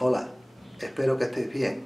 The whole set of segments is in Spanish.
Hola, espero que estéis bien.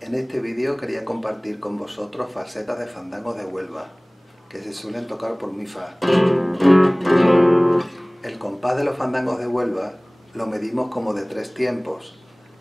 En este vídeo quería compartir con vosotros falsetas de fandangos de Huelva, que se suelen tocar por mi fa. El compás de los fandangos de Huelva lo medimos como de tres tiempos,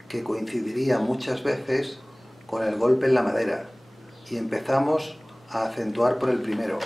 que coincidiría muchas veces con el golpe en la madera, y empezamos a acentuar por el primero.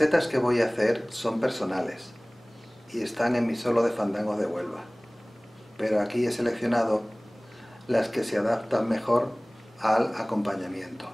Falsetas que voy a hacer son personales y están en mi solo de fandangos de Huelva, pero aquí he seleccionado las que se adaptan mejor al acompañamiento.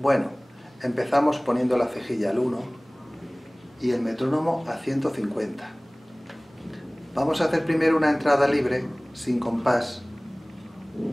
Bueno, empezamos poniendo la cejilla al 1 y el metrónomo a 150. Vamos a hacer primero una entrada libre, sin compás,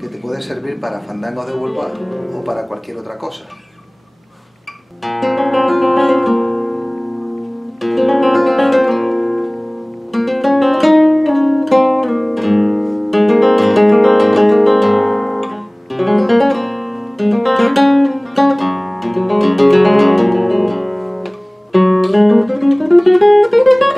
que te puede servir para fandangos de Huelva o para cualquier otra cosa. Por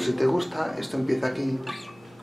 si te gusta, esto empieza aquí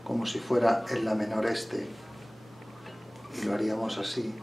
como si fuera en la menor este y lo haríamos así.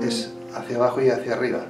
Es hacia abajo y hacia arriba.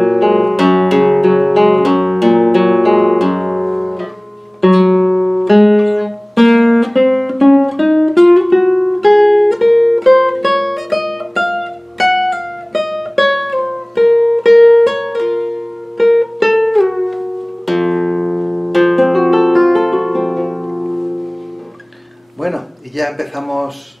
Empezamos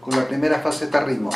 con la primera faceta ritmo.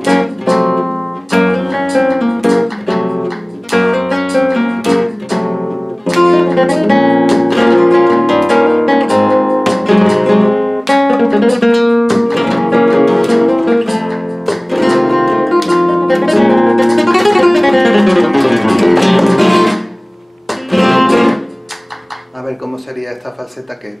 Sería esta falseta que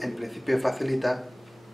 en principio facilita,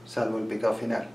salvo el picado final.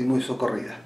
Y muy socorrida.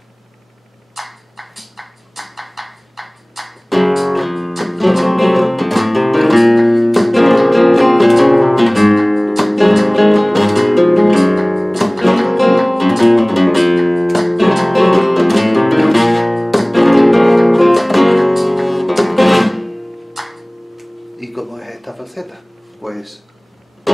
¿Y cómo es esta falseta? Pues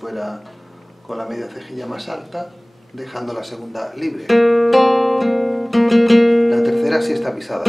fuera con la media cejilla más alta, dejando la segunda libre. La tercera sí está pisada.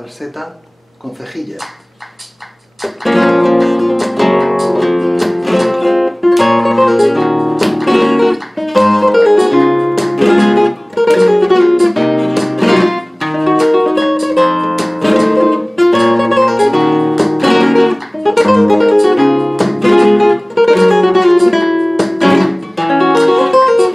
Una falseta con cejilla.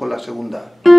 Con la segunda.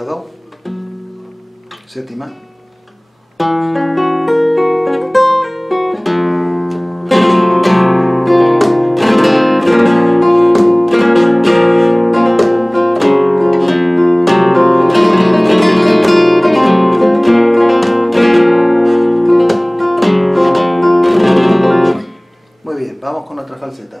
Muy bien, vamos con otra falseta.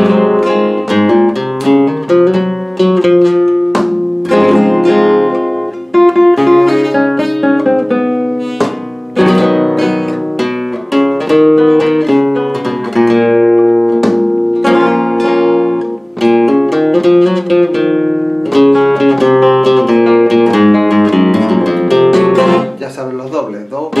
Ya saben los dobles. Do, si,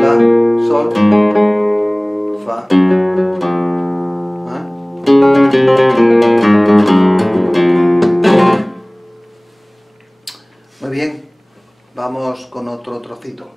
la, sol, fa. ¿Ah? Muy bien, vamos con otro trocito.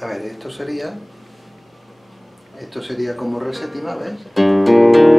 A ver, esto sería... Esto sería como re séptima, ¿ves?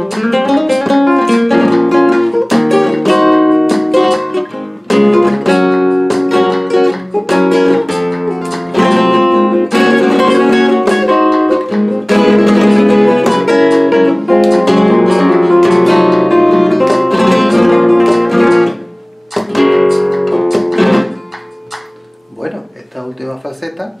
Falseta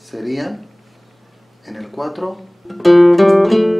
sería en el 4.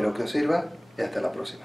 Espero que os sirva y hasta la próxima.